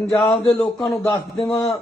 ਪੰਜਾਬ ਦੇ ਲੋਕਾਂ ਨੂੰ ਦੱਸ ਦੇਵਾਂ,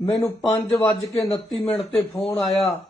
ਮੈਨੂੰ 5:29 ਮਿੰਟ ਤੇ ਫੋਨ ਆਇਆ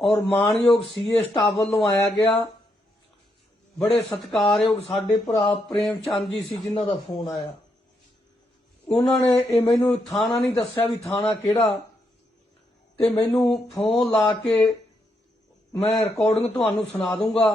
ਔਰ ਮਾਨਯੋਗ ਸੀਏ ਸਟਾਫ ਵੱਲੋਂ ਆਇਆ ਗਿਆ। ਬੜੇ ਸਤਿਕਾਰਯੋਗ ਸਾਡੇ ਭਰਾ ਪ੍ਰੇਮ ਚੰਦ ਜੀ ਸੀ ਜਿਨ੍ਹਾਂ ਦਾ ਫੋਨ ਆਇਆ। ਉਹਨਾਂ ਨੇ ਇਹ ਮੈਨੂੰ ਥਾਣਾ ਨਹੀਂ ਦੱਸਿਆ ਵੀ ਥਾਣਾ ਕਿਹੜਾ ਤੇ ਮੈਨੂੰ ਫੋਨ ਲਾ ਕੇ ਮੈਂ ਰਿਕਾਰਡਿੰਗ ਤੁਹਾਨੂੰ ਸੁਣਾ ਦੂੰਗਾ।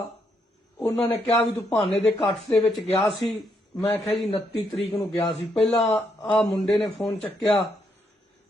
ਉਹਨਾਂ ਨੇ ਕਿਹਾ ਵੀ ਤੂੰ ਭਾਨੇ ਦੇ ਕੱਟ ਦੇ ਵਿੱਚ ਗਿਆ ਸੀ। ਮੈਂ ਕਿਹਾ ਜੀ 29 ਤਰੀਕ ਨੂੰ ਗਿਆ ਸੀ। ਪਹਿਲਾਂ ਆ ਮੁੰਡੇ ਨੇ ਫੋਨ ਚੱਕਿਆ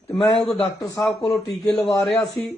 ਤੇ ਮੈਂ ਉਦੋਂ ਡਾਕਟਰ ਸਾਹਿਬ ਕੋਲੋਂ ਟੀਕੇ ਲਵਾ ਰਿਹਾ ਸੀ।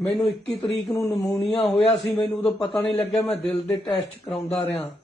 ਮੈਨੂੰ 21 ਤਰੀਕ ਨੂੰ ਨਮੂਨੀਆ ਹੋਇਆ ਸੀ। ਮੈਨੂੰ ਉਦੋਂ ਪਤਾ ਨਹੀਂ ਲੱਗਿਆ, ਮੈਂ ਦਿਲ ਦੇ ਟੈਸਟ ਕਰਾਉਂਦਾ ਰਿਹਾ।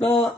ਤਾਂ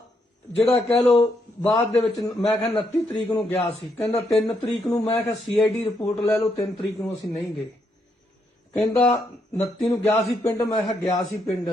ਜਿਹੜਾ ਕਹਿ ਲੋ ਬਾਅਦ ਦੇ ਵਿੱਚ ਮੈਂ ਕਿਹਾ 29 ਤਰੀਕ ਨੂੰ ਗਿਆ ਸੀ। ਕਹਿੰਦਾ 3 ਤਰੀਕ ਨੂੰ, ਮੈਂ ਕਿਹਾ ਸੀਆਈਡੀ ਰਿਪੋਰਟ ਲੈ ਲਓ 3 ਤਰੀਕ ਨੂੰ ਅਸੀਂ ਨਹੀਂ ਗਏ। ਕਹਿੰਦਾ 29 ਨੂੰ ਗਿਆ ਸੀ ਪਿੰਡ, ਮੈਂ ਕਿਹਾ ਗਿਆ ਸੀ ਪਿੰਡ।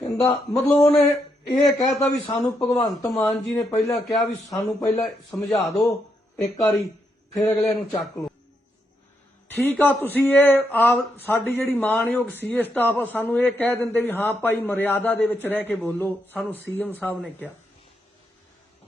ਕਹਿੰਦਾ ਮਤਲਬ ਉਹਨੇ ਇਹ ਕਹਿਤਾ ਵੀ ਸਾਨੂੰ ਭਗਵੰਤ ਮਾਨ ਜੀ ਨੇ ਪਹਿਲਾਂ ਕਿਹਾ ਵੀ ਸਾਨੂੰ ਪਹਿਲਾਂ ਸਮਝਾ ਦਿਓ ਇੱਕ ਵਾਰੀ ਫਿਰ ਅਗਲੇ ਨੂੰ ਚੱਕ ਲਓ। ਠੀਕ ਆ, ਤੁਸੀਂ ਇਹ ਆ ਸਾਡੀ ਜਿਹੜੀ ਮਾਨਯੋਗ ਸੀਏ ਸਟਾਫ ਆ, ਸਾਨੂੰ ਇਹ ਕਹਿ ਦਿੰਦੇ ਵੀ ਹਾਂ ਭਾਈ ਮਰਿਆਦਾ ਦੇ ਵਿੱਚ ਰਹਿ ਕੇ ਬੋਲੋ, ਸਾਨੂੰ ਸੀਐਮ ਸਾਹਿਬ ਨੇ ਕਿਹਾ।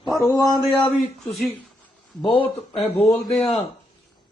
ਪਰ ਉਹ ਆਂਦੇ ਆ ਵੀ ਤੁਸੀਂ ਬਹੁਤ ਬੋਲਦੇ ਆ,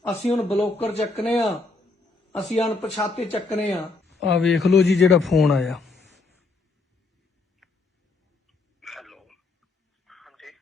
ਅਸੀਂ ਹੁਣ ਬਲੋਕਰ ਚੱਕਨੇ ਆ, ਅਸੀਂ ਅਣਪਛਾਤੇ ਚੱਕਨੇ ਆ। ਆ ਵੇਖ ਲਓ ਜੀ ਜਿਹੜਾ ਫੋਨ ਆਇਆ ਹੈਲੋ ਹਾਂਜੀ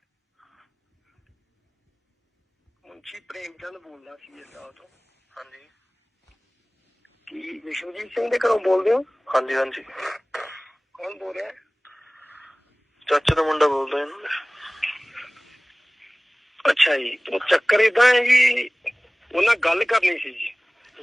ਮੁੰਸ਼ੀ ਪ੍ਰੇਮਚੰਦ ਬੋਲਦਾ ਸੀ ਇਸ ਦਾ ਤੋਂ ਹਾਂਜੀ। ਕੀ ਵਿਸ਼ਵਜੀਤ ਸਿੰਘ ਦੇ ਘਰੋਂ ਬੋਲਦੇ ਹੋ? ਹਾਂਜੀ ਹਾਂਜੀ। ਕੌਣ ਬੋਲ ਰਿਹਾ? ਹੈ ਚਾਚੇ ਦਾ ਮੁੰਡਾ ਬੋਲਦਾ ਇਹਨਾਂ। ਨੇ ਅੱਛਾ ਜੀ ਉਹ ਚੱਕਰ ਇਦਾਂ ਹੈ ਜੀ ਉਹਨਾਂ ਗੱਲ ਕਰਨੀ ਸੀ ਜੀ।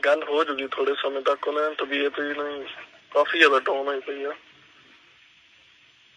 ਗੱਲ ਹੋ ਜੂਗੀ ਥੋੜੇ ਸਮੇਂ ਤੱਕ ਉਹਨਾਂ ਦੀ ਤਬੀਅਤ ਵੀ ਨਹੀਂ ਕਾਫੀ ਜ਼ਿਆਦਾ ਡਾਊਨ ਹੋਈ ਪਈ ਆ।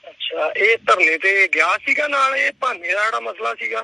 ਅੱਛਾ ਇਹ ਧਰਨੇ ਤੇ ਗਿਆ ਸੀਗਾ ਨਾਲ ਇਹ ਭਾਨੇ ਦਾ ਜਿਹੜਾ ਮਸਲਾ ਸੀਗਾ?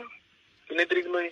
ਕਿੰਨੀ ਤਰੀਕ ਨੂੰ ਜੀ?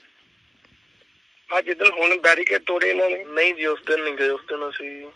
ਅੱਜ ਜਿੱਦਣ ਹੁਣ ਬੈਰੀਕੇਡ ਤੋੜੇ ਇਹਨਾਂ ਨੇ। ਨਹੀਂ ਜੀ ਉਸ ਦਿਨ ਨਹੀਂ ਗਏ ਉਸ ਦਿਨ ਅਸੀਂ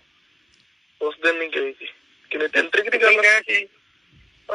ਉਸ ਦਿਨ ਨਹੀਂ ਗਏ ਜੀ। ਕਿੰਨੇ 3 ਤਰੀਕ ਦੀ ਗੱਲ ਗਏ ਸੀ।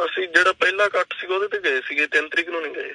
ਅਸੀਂ ਜਿਹੜਾ ਪਹਿਲਾ ਕੱਟ ਸੀ ਉਹਦੇ ਤੇ ਗਏ ਸੀਗੇ 3 ਤਰੀਕ ਨੂੰ ਨਹੀਂ ਗਏ।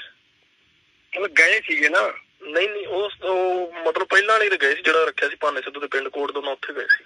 ਮਤਲਬ ਗਏ ਸੀਗੇ ਨਾ? ਨਹੀਂ ਨਹੀਂ ਉਸ ਉਹ ਮਤਲਬ ਪਹਿਲਾਂ ਤੇ ਗਏ ਸੀ ਜਿਹੜਾ ਰੱਖਿਆ ਸੀ ਭਾਨੇ ਸਿੱਧੂ ਦੇ ਪਿੰਡ ਕੋਟ ਤੋਂ ਉੱਥੇ ਗਏ ਸੀ।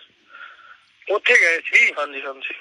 ਉੱਥੇ ਗਏ ਸੀ? ਹਾਂਜੀ ਹਾਂਜੀ।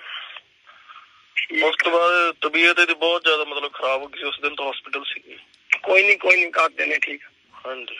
ਉਸ ਤੋਂ ਬਾਅਦ ਤਬੀਅਤ ਇਹਦੀ ਬਹੁਤ ਜ਼ਿਆਦਾ ਮਤਲਬ ਖਰਾਬ ਹੋ ਗਈ ਸੀ ਉਸ ਦਿਨ ਤਾਂ ਹਸਪੀਟਲ ਸੀਗੀ। ਕੋਈ ਨਹੀਂ ਕੋਈ ਨਹੀਂ ਕਰਦੇ ਨੇ ਠੀਕ ਹਾਂਜੀ।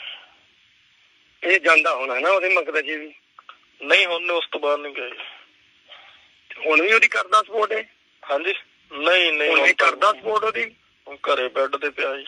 ਇਹ ਜਾਂਦਾ ਹੋਣਾ ਨਾ ਉਹਦੇ ਮਕਦਾ ਜੀ ਵੀ? ਨਹੀਂ ਹੁਣ ਉਸ ਤੋਂ ਬਾਅਦ ਨਹੀਂ ਗਏ। ਹੁਣ ਵੀ ਉਹਦੀ ਕਰਦਾ ਸਪੋਰਟ ਹੈ ਹਾਂਜੀ। ਨਹੀਂ ਨਹੀਂ ਹੁਣ ਵੀ ਹੁਣ ਤਾਂ- ਕਰਦਾ ਸਪੋਰਟ ਉਹਦੀ? ਹੁਣ ਘਰੇ ਬੈੱਡ ਤੇ ਪਿਆ ਜੀ।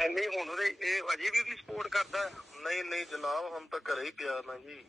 ਐ ਨਹੀਂ ਹੁਣ ਉਹਦੇ ਇਹ ਅਜੇ ਵੀ ਉਹਦੀ ਸਪੋਰਟ ਕਰਦਾ? ਹੈ। ਨਹੀਂ ਨਹੀਂ ਜਨਾਬ ਹੁਣ ਤਾਂ ਘਰੇ ਹੀ ਪਿਆ ਨਾ ਜੀ।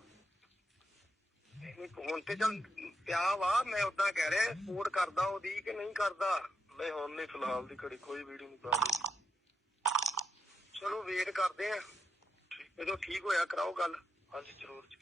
ਨਹੀਂ, ਹੁਣ ਤੇ ਚੱਲ ਪਿਆ ਵਾ ਮੈਂ ਉਦਾਂ ਕਹਿ ਰਿਹਾ ਸਪੋਰਟ ਕਰਦਾ ਉਹਦੀ ਕਿ ਨਹੀਂ ਕਰਦਾ? ਨਹੀਂ ਹੁਣ ਨਹੀਂ ਫਿਲਹਾਲ ਦੀ ਘੜੀ ਕੋਈ ਵੀਡੀਓ ਨਹੀਂ ਪਾ ਰਹੀ। ਚਲੋ ਵੇਟ ਕਰਦੇ ਆ। ਜਦੋਂ ਠੀਕ ਹੋਇਆ ਕਰਾਓ ਗੱਲ। ਹਾਂਜੀ ਜ਼ਰੂਰ ਜੀ।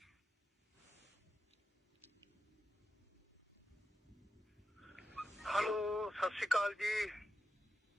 ਹੈਲੋ ਸਤਿ ਸ਼੍ਰੀ ਅਕਾਲ ਜੀ।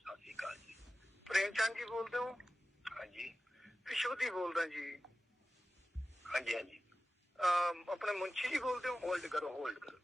ਸਤਿ ਸ਼੍ਰੀ ਅਕਾਲ ਜੀ। ਪ੍ਰੇਮ ਚੰਦ ਜੀ ਬੋਲਦੇ ਹੋ? ਹਾਂਜੀ। ਵਿਸ਼ਵਦੀ ਬੋਲਦਾ ਜੀ। ਹਾਂਜੀ ਹਾਂਜੀ। ਆਪਣੇ ਮੁੰਸ਼ੀ ਜੀ ਬੋਲਦੇ ਹੋ? ਹੋਲਡ ਕਰੋ ਹੋਲਡ ਕਰੋ।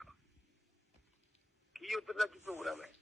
ਕੀ ਉੱਧਰ ਦਾ ਕੀ ਪ੍ਰੋਗਰਾਮ ਹੈ?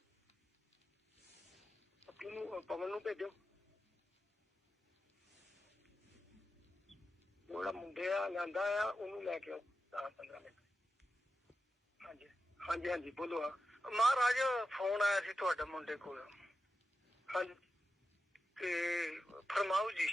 ਪੱਪੀ ਨੂੰ ਪਵਨ ਨੂੰ ਭੇਜੋ। ਉਹਦਾ ਮੁੰਡੇ ਆ ਜਾਂਦਾ ਆ, ਉਹਨੂੰ ਲੈ ਕੇ ਆਓ 10 15 ਮਿੰਟ। ਹਾਂਜੀ ਹਾਂਜੀ ਹਾਂਜੀ, ਬੋਲੋ ਆ ਮਹਾਰਾਜ ਫੋਨ ਆਇਆ ਸੀ ਤੁਹਾਡੇ ਮੁੰਡੇ ਕੋਲ। ਹਾਂਜੀ, ਤੇ ਫਰਮਾਓ ਜੀ।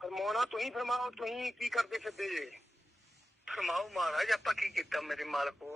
ਫਰਮਾਉਣਾ ਤੁਸੀਂ ਫਰਮਾਓ, ਤੁਸੀਂ ਕੀ ਕਰਦੇ ਫਿਰਦੇ ਜੇ? ਫਰਮਾਓ ਮਹਾਰਾਜ, ਆਪਾਂ ਕੀ ਕੀਤਾ ਮੇਰੇ ਮਾਲਕੋ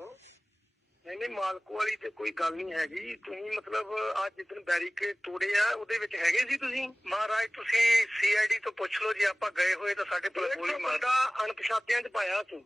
ਨਹੀਂ ਨਹੀਂ ਮਾਲਕੋ ਵਾਲੀ ਤੇ ਕੋਈ ਗੱਲ ਨਹੀਂ ਹੈਗੀ। ਤੁਸੀਂ ਮਤਲਬ ਅੱਜ ਜਿੱਦਣ ਬੈਰੀਕੇਡ ਤੋੜੇ ਆ ਉਹਦੇ ਵਿੱਚ ਹੈਗੇ ਸੀ ਤੁਸੀਂ? ਮਹਾਰਾਜ ਤੁਸੀਂ ਸੀਆਈਡੀ ਤੋਂ ਪੁੱਛ ਲਓ ਜੇ ਆਪਾਂ ਗਏ ਹੋਏ ਤਾਂ ਸਾਡੇ ਕੋਲ ਗੋਲੀ ਮਾਰਦਾ ਅਣਪਛਾਤਿਆਂ 'ਚ ਪਾਇਆ ਤੂੰ।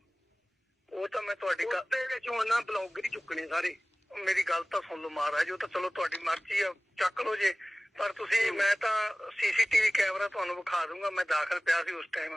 ਉਹ ਤਾਂ ਮੈਂ ਤੁਹਾਡੀ ਗੱਲ ਦੇ ਵਿੱਚ ਉਹਨਾਂ ਬਲੌਗਰ ਹੀ ਚੁੱਕਣੇ ਸਾਰੇ। ਮੇਰੀ ਗੱਲ ਤਾਂ ਸੁਣ ਲਓ ਮਹਾਰਾਜ ਉਹ ਤਾਂ ਚਲੋ ਤੁਹਾਡੀ ਮਰਜ਼ੀ ਆ ਚੱਕ ਲਓ ਜੇ। ਪਰ ਤੁਸੀਂ ਮੈਂ ਤਾਂ ਸੀਸੀਟੀਵੀ ਕੈਮਰਾ ਤੁਹਾਨੂੰ ਵਿਖਾ ਦੂੰਗਾ ਮੈਂ ਦਾਖਲ ਪਿਆ ਸੀ ਉਸ ਟਾਈਮ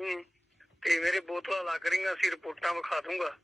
ਹੂੰ। ਤੇ ਮੇਰੇ ਬੋਤਲਾਂ ਲੱਗ ਰਹੀਆਂ ਸੀ ਰਿਪੋਰਟਾਂ ਵਿਖਾ ਦੂੰਗਾ।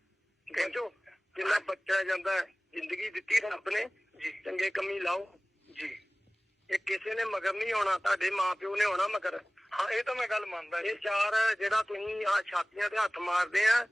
ਦੇਖੋ ਜਿੰਨਾ ਬੱਚਾ ਜਾਂਦਾ ਹੈ, ਜ਼ਿੰਦਗੀ ਦਿੱਤੀ ਰੱਬ ਨੇ ਜੀ। ਚੰਗੇ ਕੰਮੀ ਲਾਓ ਜੀ। ਇਹ ਕਿਸੇ ਨੇ ਮਗਰ ਨਹੀਂ ਆਉਣਾ ਤੁਹਾਡੇ ਮਾਪਿਓ ਨੇ ਆਉਣਾ ਮਗਰ ਹਾਂ ਇਹ ਤਾਂ ਮੈਂ ਗੱਲ ਮੰਨਦਾ ਇਹ ਚਾਰ ਜਿਹੜਾ ਤੁਸੀਂ ਆ ਛਾਤੀਆਂ ਤੇ ਹੱਥ ਮਾਰਦੇ ਆ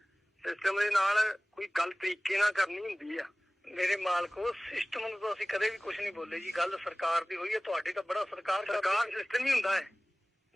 ਸਿਸਟਮ ਦੇ ਨਾਲ ਕੋਈ ਗੱਲ ਤਰੀਕੇ ਨਾਲ ਕਰਨੀ ਹੁੰਦੀ ਆ। ਮੇਰੇ ਮਾਲਕੋ ਸਿਸਟਮ ਨੂੰ ਤਾਂ ਅਸੀਂ ਕਦੇ ਵੀ ਕੁਝ ਨਹੀਂ ਬੋਲੇ ਜੀ। ਗੱਲ ਸਰਕਾਰ ਦੀ ਹੋਈ ਹੈ ਤੁਹਾਡੇ ਤਾਂ ਬੜਾ ਸਰਕਾਰ ਸਰਕਾਰ ਸਿਸਟਮ ਹੀ ਹੁੰਦਾ ਹੈ।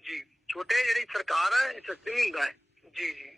ਜੀ। ਛੋਟੇ ਜਿਹੜੀ ਸਰਕਾਰ ਹੈ ਇਹ ਸਿਸਟਮ ਹੀ ਹੁੰਦਾ ਹੈ। ਜੀ ਜੀ।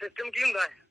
ਸਿਸਟਮ ਕੀ ਹੁੰਦਾ ਹੈ?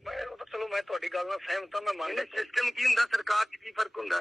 ਮੈਂ ਉਹ ਤਾਂ ਚਲੋ ਮੈਂ ਤੁਹਾਡੀ ਗੱਲ ਨਾਲ ਸਹਿਮਤ ਹਾਂ ਮੈਂ ਮੰਨਦਾ ਸਿਸਟਮ ਕੀ ਹੁੰਦਾ? ਸਰਕਾਰ 'ਚ ਕੀ ਫ਼ਰਕ ਹੁੰਦਾ?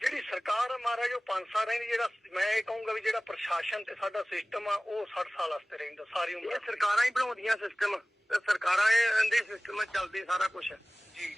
ਜਿਹੜੀ ਸਰਕਾਰ ਆ ਮਹਾਰਾਜ ਉਹ 5 ਸਾਲ ਰਹਿੰਦੀ ਜਿਹੜਾ ਮੈਂ ਇਹ ਕਹੂੰਗਾ ਵੀ ਜਿਹੜਾ ਪ੍ਰਸ਼ਾਸਨ ਤੇ ਸਾਡਾ ਸਿਸਟਮ ਆ ਉਹ 60 ਸਾਲ ਵਾਸਤੇ ਰਹਿੰਦਾ ਸਾਰੀ ਉਮਰ ਇਹ ਸਰਕਾਰਾਂ ਹੀ ਬਣਾਉਂਦੀਆਂ ਸਿਸਟਮ ਸਰਕਾਰਾਂ ਦੇ ਸਿਸਟਮ ਚੱਲਦੇ ਸਾਰਾ ਕੁਝ ਜੀ।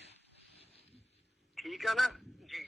ਠੀਕ ਆ ਨਾ? ਜੀ।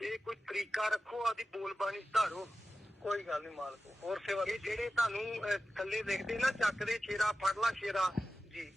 ਤੇ ਕੋਈ ਤਰੀਕਾ ਰੱਖੋ ਆਦੀ ਬੋਲ ਬਾਣੀ ਧਾਰੋ ਕੋਈ ਗੱਲ ਨਹੀਂ ਮਾਲਕੋ ਹੋਰ ਸੇਵਾ ਇਹ ਜਿਹੜੇ ਤੁਹਾਨੂੰ ਥੱਲੇ ਦੇਖਦੇ ਨਾ ਚੱਕਦੇ ਸ਼ੇਰਾ ਫੜ ਲਾ ਸ਼ੇਰਾ ਜੀ।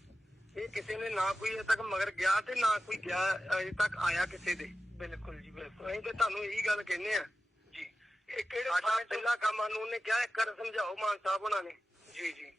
ਇਹ ਕਿਸੇ ਨੇ ਨਾ ਕੋਈ ਅਜੇ ਤੱਕ ਮਗਰ ਗਿਆ ਤੇ ਨਾ ਕੋਈ ਗਿਆ ਅਜੇ ਤੱਕ ਆਇਆ ਕਿਸੇ ਦੇ। ਬਿਲਕੁਲ ਜੀ ਬਿਲਕੁਲ। ਅਸੀਂ ਤੇ ਤੁਹਾਨੂੰ ਇਹੀ ਗੱਲ ਕਹਿੰਦੇ ਆ ਜੀ। ਇਹ ਕਿਹੜੇ ਸਾਡਾ ਪਹਿਲਾ ਕੰਮ ਸਾਨੂੰ ਉਹਨੇ ਕਿਹਾ ਇੱਕ ਕਰ ਸਮਝਾਓ ਮਾਨ ਸਾਹਿਬ ਉਹਨਾਂ ਨੇ। ਜੀ ਜੀ।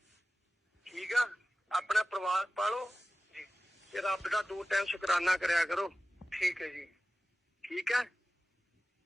ਠੀਕ ਆ? ਆਪਣਾ ਪਰਿਵਾਰ ਪਾਲੋ। ਜੀ। ਤੇ ਰੱਬ ਦਾ ਦੋ ਟਾਈਮ ਸ਼ੁਕਰਾਨਾ ਕਰਿਆ ਕਰੋ। ਠੀਕ ਹੈ ਜੀ। ਠੀਕ ਹੈ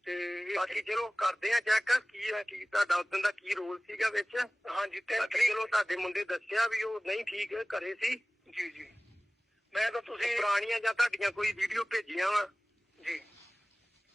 ਤੇ ਬਾਕੀ ਚਲੋ ਕਰਦੇ ਆ ਚੈੱਕ ਕੀ ਹੈ ਕੀ ਤੁਹਾਡਾ ਉਦੋਂ ਦਾ ਕੀ ਰੋਲ ਸੀਗਾ ਵਿੱਚ। ਹਾਂਜੀ ਤੇ ਚਲੋ ਤੁਹਾਡੇ ਮੁੰਡੇ ਦੱਸਿਆ ਵੀ ਉਹ ਨਹੀਂ ਠੀਕ ਘਰੇ ਸੀ। ਜੀ ਜੀ। ਮੈਂ ਤਾਂ ਤੁਸੀਂ ਪੁਰਾਣੀਆਂ ਜਾਂ ਤੁਹਾਡੀਆਂ ਕੋਈ ਵੀਡੀਓ ਭੇਜੀਆਂ ਵਾ? ਜੀ।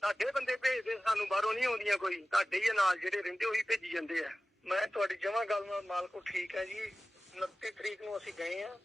ਤੁਹਾਡੇ ਬੰਦੇ ਭੇਜਦੇ ਸਾਨੂੰ ਬਾਹਰੋਂ ਨਹੀਂ ਆਉਂਦੀਆਂ ਕੋਈ। ਤੁਹਾਡੇ ਹੀ ਆ ਨਾਲ ਜਿਹੜੇ ਰਹਿੰਦੇ ਉਹੀ ਭੇਜੀ ਜਾਂਦੇ ਆ। ਮੈਂ ਤੁਹਾਡੀ ਜਮਾ ਗੱਲ ਨਾਲ ਮਾਲਕੋ ਠੀਕ ਹੈ ਜੀ। 29 ਤਰੀਕ ਨੂੰ ਅਸੀਂ ਗਏ ਆ।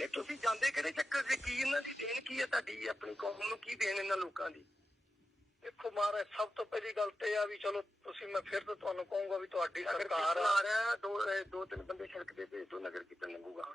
ਇਹ ਤੁਸੀਂ ਜਾਂਦੇ ਕਿਹੜੇ ਚੱਕਰ 'ਚ ਕੀ ਇਹਨਾਂ ਦੀ ਦੇਣ ਕੀ ਹੈ ਤੁਹਾਡੀ? ਆਪਣੀ ਕੌਮ ਨੂੰ ਕੀ ਦੇਣ ਇਹਨਾਂ ਲੋਕਾਂ ਦੀ? ਦੇਖੋ ਮਹਾਰਾਜ ਸਭ ਤੋਂ ਪਹਿਲੀ ਗੱਲ ਤੇ ਆ ਵੀ ਚਲੋ ਤੁਸੀਂ ਮੈਂ ਫਿਰ ਤੋਂ ਤੁਹਾਨੂੰ ਕਹੂੰਗਾ ਵੀ ਤੁਹਾਡੀ ਸਰਕਾਰ ਆ। ਰਿਹਾ ਦੋ ਦੋ ਤਿੰਨ ਬੰਦੇ ਸੜਕ ਤੇ ਭੇਜ ਦੋ ਨਗਰ ਕੀਰਤਨ ਲੰਘੂਗਾ।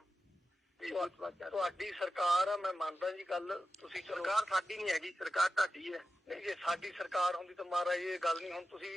ਤੁਹਾਡੀ ਸਰਕਾਰ ਆ ਮੈਂ ਮੰਨਦਾ ਜੀ ਗੱਲ। ਤੁਸੀਂ ਸਰਕਾਰ ਸਾਡੀ ਨਹੀਂ ਹੈਗੀ ਸਰਕਾਰ ਤੁਹਾਡੀ ਹੈ। ਨਹੀਂ ਜੇ ਸਾਡੀ ਸਰਕਾਰ ਹੁੰਦੀ ਤਾਂ ਮਹਾਰਾਜ ਇਹ ਗੱਲ ਨਹੀਂ ਹੁਣ ਤੁਸੀਂ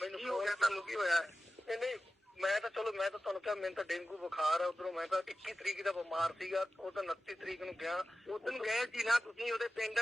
ਮੈਨੂੰ ਕੀ ਹੋਇਆ ਤੁਹਾਨੂੰ? ਕੀ ਹੋਇਆ? ਨਹੀਂ ਨਹੀਂ ਮੈਂ ਤਾਂ ਚਲੋ ਮੈਂ ਤਾਂ ਤੁਹਾਨੂੰ ਕਿਹਾ ਮੈਨੂੰ ਤਾਂ ਡੇਂਗੂ ਬੁਖਾਰ ਆ ਉਧਰੋਂ। ਮੈਂ ਤਾਂ 21 ਤਰੀਕ ਦਾ ਬਿਮਾਰ ਸੀਗਾ ਉਹ ਤਾਂ 29 ਤਰੀਕ ਨੂੰ ਗਿਆ। ਉਦੋਂ ਗਏ ਸੀ ਨਾ ਤੁਸੀਂ ਉਹਦੇ ਪਿੰਡ।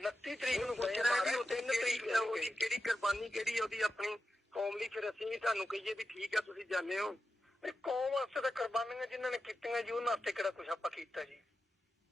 29 ਤਰੀਕ ਨੂੰ ਪੁੱਛ ਰਹੇ ਵੀ ਉਹ ਤਿੰਨ ਤਰੀਕ ਉਹਦੀ ਕਿਹੜੀ ਕੁਰਬਾਨੀ ਕਿਹੜੀ ਉਹਦੀ ਆਪਣੀ ਕੌਮ ਲਈ ਫਿਰ ਅਸੀਂ ਵੀ ਤੁਹਾਨੂੰ ਕਹੀਏ ਵੀ ਠੀਕ ਆ ਤੁਸੀਂ ਜਾਣਦੇ ਹੋ। ਇਹ ਕੌਮ ਵਾਸਤੇ ਤਾਂ ਕੁਰਬਾਨੀਆਂ ਜਿਨ੍ਹਾਂ ਨੇ ਕੀਤੀਆਂ ਜੀ ਉਹਨਾਂ ਵਾਸਤੇ ਕਿਹੜਾ ਕੁਝ ਆਪਾਂ ਕੀਤਾ ਜੀ?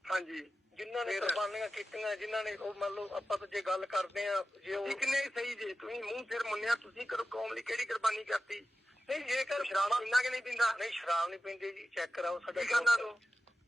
ਹਾਂਜੀ। ਜਿਨ੍ਹਾਂ ਨੇ ਕੁਰਬਾਨੀਆਂ ਕੀਤੀਆਂ ਜਿਨ੍ਹਾਂ ਨੇ ਉਹ ਮੰਨ ਲਓ ਆਪਾਂ ਤਾਂ ਜੇ ਗੱਲ ਕਰਦੇ ਆ ਜੇ ਉਹ ਕਿੰਨੇ ਸਹੀ ਜੇ ਤੁਸੀਂ ਮੂੰਹ ਸਿਰ ਮੁੰਨਿਆ ਤੁਸੀਂ ਕਰੋ ਕੌਮ ਲਈ ਕਿਹੜੀ ਕੁਰਬਾਨੀ ਕਰਤੀ? ਨਹੀਂ ਜੇਕਰ ਸ਼ਰਾਬ ਪੀਂਦਾ ਕਿ ਨਹੀਂ ਪੀਂਦਾ? ਨਹੀਂ ਸ਼ਰਾਬ ਨਹੀਂ ਪੀਂਦੇ ਜੀ ਚੈੱਕ ਕਰਾਓ ਸਾਡਾ ਖਾਂਦਾ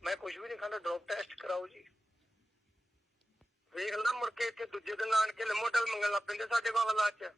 ਮੈਂ ਕੁਝ ਵੀ ਨਹੀਂ ਖਾਂਦਾ ਡ੍ਰੌਪ ਟੈਸਟ ਕਰਾਓ ਜੀ। ਵੇਖ ਲਾ ਮੁੜ ਕੇ ਇੱਥੇ ਦੂਜੇ ਦਿਨ ਆਣ ਕੇ ਲਮੋਟਲ ਮੰਗਣ ਲੱਗ ਪੈਂਦੇ ਸਾਡੇ ਬਾਬਲਾ ਚ।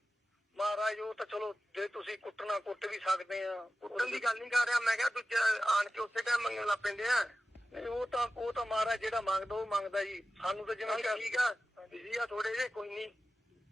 ਮਹਾਰਾਜ ਉਹ ਤਾਂ ਚਲੋ ਜੇ ਤੁਸੀਂ ਕੁੱਟਣਾ ਕੁੱਟ ਵੀ ਸਕਦੇ ਆ। ਕੁੱਟਣ ਦੀ ਗੱਲ ਨਹੀਂ ਕਰ ਰਿਹਾ। ਮੈਂ ਕਿਹਾ ਦੂਜੇ ਆਣ ਕੇ ਉਸੇ ਟਾਈਮ ਮੰਗਣ ਲੱਗ ਪੈਂਦੇ ਆ। ਨਹੀਂ ਉਹ ਤਾਂ ਉਹ ਤਾਂ ਮਹਾਰਾਜ ਜਿਹੜਾ ਮੰਗਦਾ ਉਹ ਮੰਗਦਾ ਜੀ। ਸਾਨੂੰ ਤਾਂ ਜਿਵੇਂ ਠੀਕ ਆ ਬਿਜ਼ੀ ਆ ਥੋੜੇ ਜੇ ਕੋਈ ਨਹੀਂ।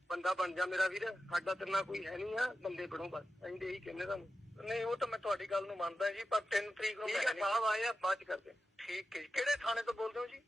ਬੰਦਾ ਬਣ ਜਾ ਮੇਰਾ ਵੀਰ। ਸਾਡਾ ਤੇਰੇ ਕੋਈ ਹੈ ਨਹੀਂ ਆ। ਬੰਦੇ ਬਣੋ ਬਸ। ਅਸੀਂ ਤੇ ਇਹੀ ਕਹਿੰਦੇ ਤੁਹਾਨੂੰ। ਨਹੀਂ ਉਹ ਤਾਂ ਮੈਂ ਤੁਹਾਡੀ ਗੱਲ ਨੂੰ ਮੰਨਦਾ ਜੀ ਪਰ 3 ਤਰੀਕ ਨੂੰ ਮੈਂ ਸਾਹਿਬ ਆਏ ਆ ਬਾਅਦ ਚ ਕਰਦੇ ਠੀਕ ਹੈ ਜੀ। ਕਿਹੜੇ ਥਾਣੇ ਤੋਂ ਬੋਲਦੇ ਹੋ ਜੀ?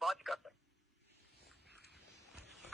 ਬਾਅਦ ਚ ਕਰਦਾ।